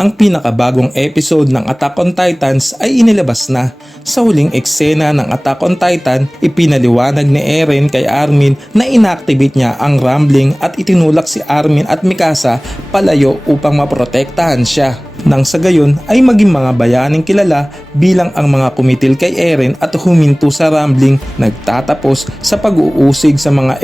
Ang pinakabagong episode ng Attack on Titans ay inilabas na. Sa huling eksena ng Attack on Titan, ipinaliwanag ni Eren kay Armin na inactivate niya ang Rambling at itinulak si Armin at Mikasa palayo upang maprotektahan siya. Nang sa gayon ay maging mga bayaning kilala bilang ang mga kumitil kay Eren at huminto sa rambling nagtatapos sa pag-uusig sa mga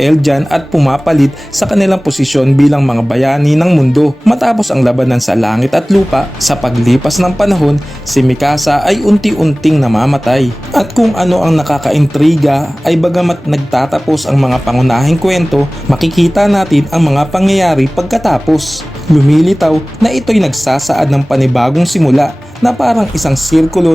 Eldian at pumapalit sa kanilang posisyon bilang mga bayani ng mundo. Matapos ang labanan sa langit at lupa, sa paglipas ng panahon, si Mikasa ay unti-unting namamatay. At kung ano ang nakakaintriga ay bagamat nagtatapos ang mga pangunahing kwento, makikita natin ang mga pangyayari pagkatapos. Lumilitaw na ito'y nagsasaad ng panibagong simula na parang isang sirkulo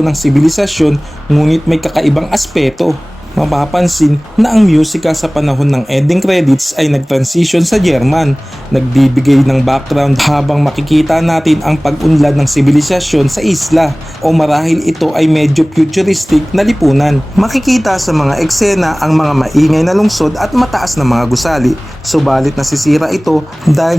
ng sibilisasyon ngunit may kakaibang aspeto. Mapapansin na ang musika sa panahon ng ending credits ay nag-transition sa German, nagbibigay ng background habang makikita natin ang pag-unlad ng sibilisasyon sa isla o marahil ito ay medyo futuristic na lipunan. Makikita sa mga eksena ang mga maingay na lungsod at mataas na mga gusali, subalit nasisira ito dahil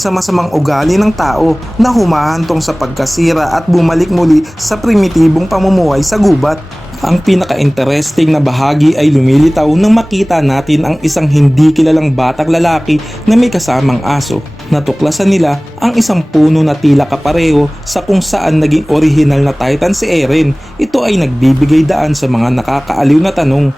sa masamang ugali ng tao na humahantong sa pagkasira at bumalik muli sa primitibong pamumuhay sa gubat. Ang pinaka-interesting na bahagi ay lumilitaw nang makita natin ang isang hindi kilalang batang lalaki na may kasamang aso. Natuklasan nila ang isang puno na tila kapareho sa kung saan naging original na Titan si Eren. Ito ay nagbibigay daan sa mga nakakaaliw na tanong.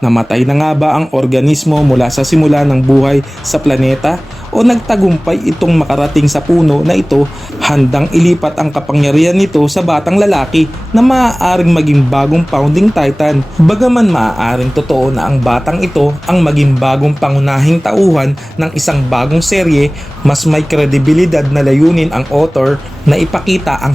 Namatay na nga ba ang organismo mula sa simula ng buhay sa planeta? O nagtagumpay itong makarating sa puno na ito handang ilipat ang kapangyarihan nito sa batang lalaki na maaaring maging bagong founding titan. Bagaman maaaring totoo na ang batang ito ang maging bagong pangunahing tauhan ng isang bagong serye, mas may kredibilidad na layunin ang author na ipakita ang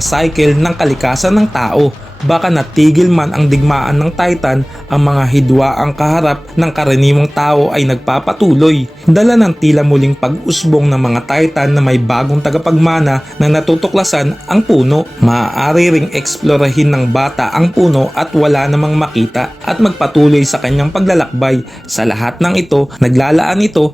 cycle ng kalikasan ng tao baka natigil man ang digmaan ng Titan, ang mga hidwa ang kaharap ng karaniwang tao ay nagpapatuloy. Dala ng tila muling pag-usbong ng mga Titan na may bagong tagapagmana na natutuklasan ang puno. Maaari ring eksplorahin ng bata ang puno at wala namang makita at magpatuloy sa kanyang paglalakbay. Sa lahat ng ito, naglalaan ito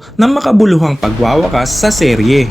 ng makabuluhang pagwawakas sa serye.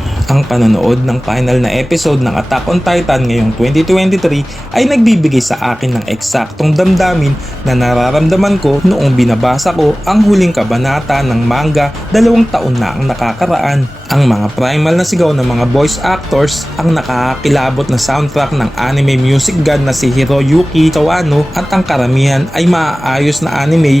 Ang panonood ng final na episode ng Attack on Titan ngayong 2023 ay nagbibigay sa akin ng eksaktong damdamin na nararamdaman ko noong binabasa ko ang huling kabanata ng manga dalawang taon na ang nakakaraan. Ang mga primal na sigaw ng mga voice actors, ang nakakakilabot na soundtrack ng anime music god na si Hiroyuki Sawano at ang karamihan ay maaayos na anime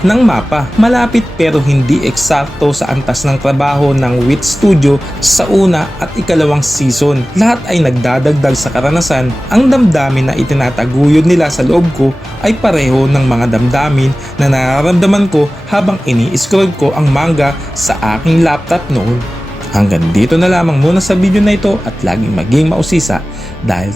ng mapa. Malapit pero hindi eksakto sa antas ng trabaho ng WIT Studio sa una at ikalawang season. Lahat ay nagdadagdag sa karanasan. Ang damdamin na itinataguyod nila sa loob ko ay pareho ng mga damdamin na nararamdaman ko habang ini-scroll ko ang manga sa aking laptop noon. Hanggang dito na lamang muna sa video na ito at laging maging mausisa dahil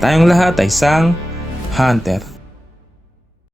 tayong lahat ay isang hunter.